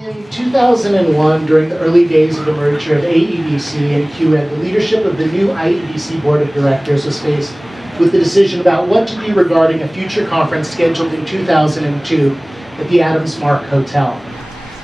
2001, during the early days of the merger of AEDC and CUED, the leadership of the new IEDC Board of Directors was faced with the decision about what to do regarding a future conference scheduled in 2002 at the Adams Mark Hotel.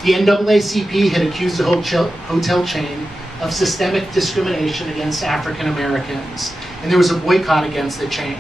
The NAACP had accused the hotel chain of systemic discrimination against African Americans, and there was a boycott against the chain.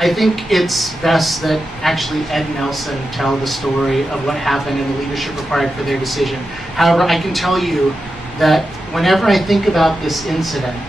I think it's best that actually Ed Nelson tell the story of what happened and the leadership required for their decision. However, I can tell you that whenever I think about this incident,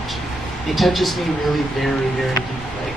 it touches me really very, very deeply.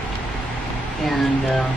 And um,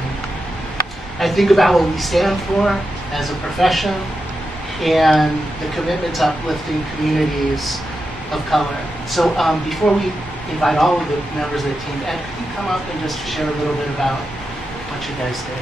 I think about what we stand for as a profession and the commitment to uplifting communities of color. So um, before we invite all of the members of the team, Ed, could you come up and just share a little bit about what you guys did?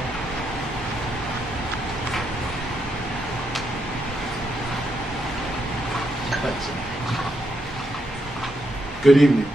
Good evening.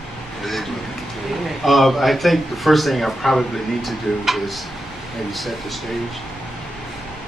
Uh, I think the first thing I probably need to do is maybe set the stage.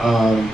Um,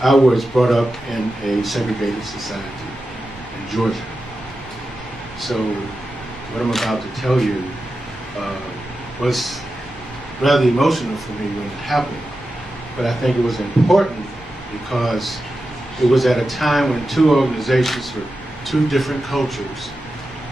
I was brought up in a segregated society in Georgia. So what I'm about to tell you uh, was rather emotional for me when it happened. But I think it was important because it was at a time when two organizations were two different cultures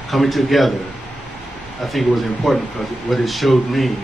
coming together. I think it was important because what it showed me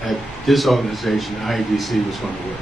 that this organization, IEDC, was going to work.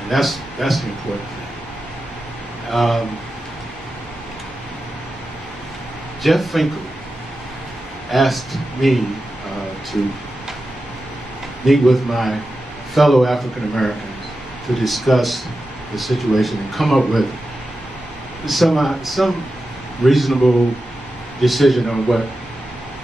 And that's, that's the important thing. Um, Jeff Finkle asked me uh, to meet with my fellow African Americans to discuss the situation and come up with some, uh, some reasonable decision on what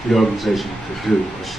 the organization could do or sh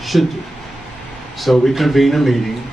should do. So we convened a meeting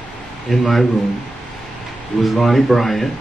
in my room. It was Ronnie Bryant,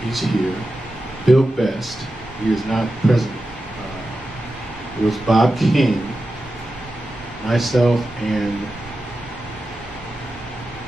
he's here. Bill Best, he is not present. It was Bob King, myself, and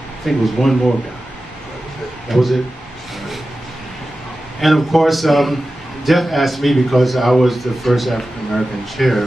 I think it was one more guy. That was it? And of course, um, Jeff asked me because I was the first African American chair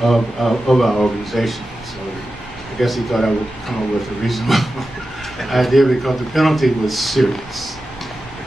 of, of, of, our organization. So I guess he thought I would come up with a reasonable idea because the penalty was serious.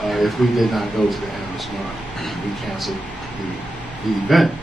Uh, if we did not go to the Adams Mark, we canceled the, the event.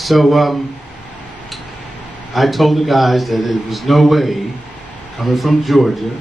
So um, I told the guys that there was no way, coming from Georgia,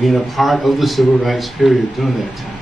being a part of the civil rights period during that time,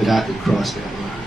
that I could cross that line.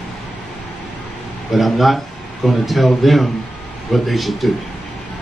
But I'm not going to tell them what they should do.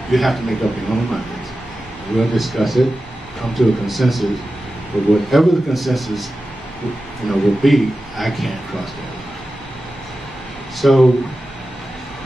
You have to make up your own minds. We'll discuss it, come to a consensus, but whatever the consensus you know, will be, I can't cross that line. So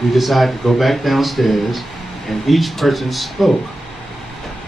we decided to go back downstairs and each person spoke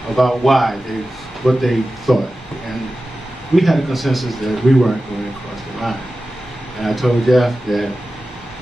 about why they, what they thought. And we had a consensus that we weren't going to cross the line. And I told Jeff that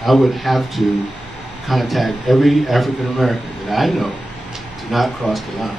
I would have to contact every African American that I know to not cross the line.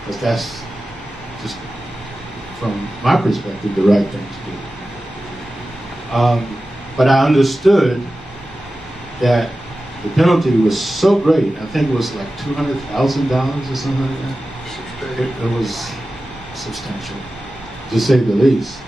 Because that's just, from my perspective, the right thing to do. Um, but I understood that the penalty was so great, I think it was like $200,000 or something like that. It, it was substantial, to say the least.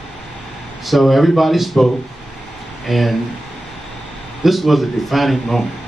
So everybody spoke, and this was a defining moment.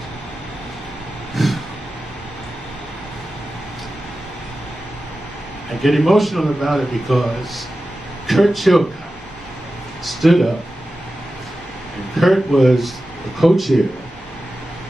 I get emotional about it because Kurt Chilcott stood up, and Kurt was the co-chair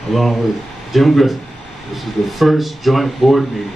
along with Jim Griffin. This is the first joint board meeting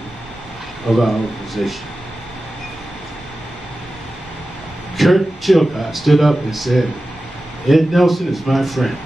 of our organization. Kurt Chilcott stood up and said, Ed Nelson is my friend.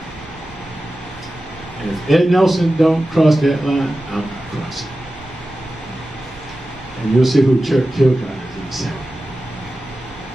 And if Ed Nelson don't cross that line, I'm not crossing. And you'll see who Kurt Chilcott is in a second.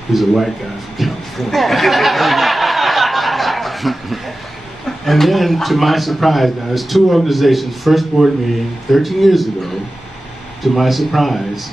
He's a white guy from California. And then, to my surprise, now there's two organizations, first board meeting 13 years ago, to my surprise,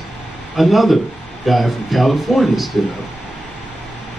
another guy from California stood up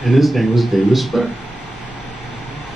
and his name was David Spaur.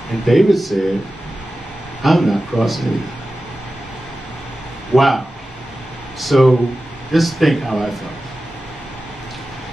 And David said, I'm not crossing it. Wow. So just think how I felt.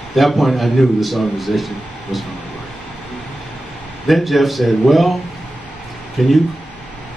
At that point, I knew this organization was going to work. Then Jeff said, well, can you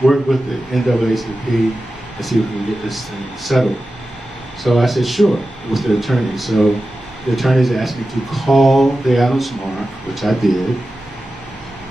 work with the NAACP and see if we can get this thing settled? So I said, sure, with the attorney. So the attorneys asked me to call the Adams Mark, which I did.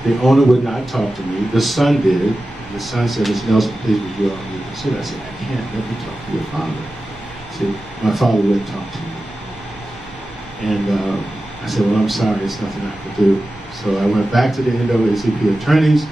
The owner would not talk to me. The son did. The son said, Mr. Nelson, please would you all reconsider? I said, I can't. Let me talk to your father. See, my father wouldn't talk to me. And uh, I said, well, I'm sorry. There's nothing I could do. So I went back to the NAACP attorneys,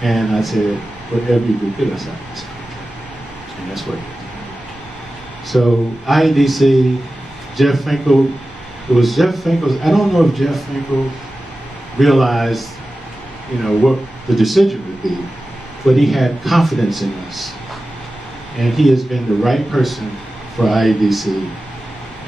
and I said, whatever you do, get us out of this. And that's what So IEDC, Jeff Finkle, it was Jeff Finkle's, I don't know if Jeff Finkle realized, you know, what the decision would be, but he had confidence in us. And he has been the right person for IEDC,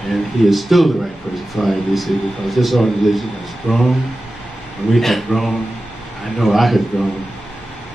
and he is still the right person for IEDC because this organization has grown, and we have grown. I know I have grown,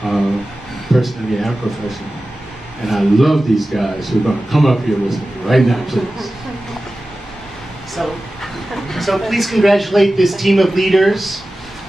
uh, personally and professionally. And I love these guys who are going to come up here with me right now, please. So, so please congratulate this team of leaders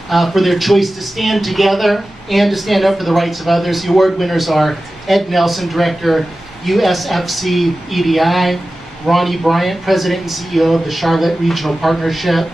uh, for their choice to stand together and to stand up for the rights of others. The award winners are Ed Nelson, Director, USFC EDI, Ronnie Bryant, President and CEO of the Charlotte Regional Partnership,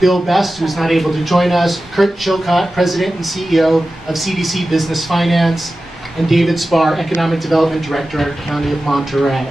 Bill Best, who's not able to join us, Kurt Chilcott, President and CEO of CDC Business Finance, and David Spaur, Economic Development Director, County of Monterey.